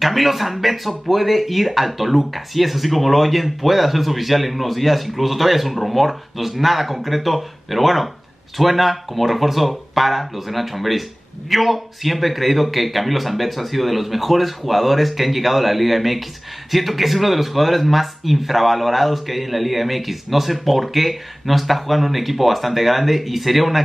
Camilo Zambetso puede ir al Toluca. Si es así como lo oyen, puede hacerse oficial en unos días, incluso todavía es un rumor, no es nada concreto, pero bueno, suena como refuerzo para los de Nacho Ambriz. Yo siempre he creído que Camilo Zambetso ha sido de los mejores jugadores que han llegado a la Liga MX. Siento que es uno de los jugadores más infravalorados que hay en la Liga MX. No sé por qué no está jugando un equipo bastante grande y sería una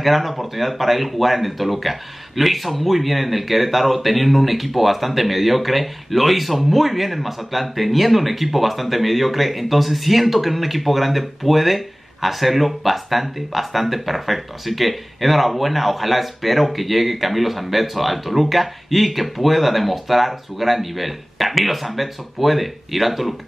gran oportunidad para él jugar en el Toluca. Lo hizo muy bien en el Querétaro teniendo un equipo bastante mediocre. Lo hizo muy bien en Mazatlán teniendo un equipo bastante mediocre. Entonces siento que en un equipo grande puede hacerlo bastante, bastante perfecto. Así que enhorabuena, ojalá espero que llegue Camilo Zambetso al Toluca y que pueda demostrar su gran nivel. Camilo Zambetso puede ir al Toluca.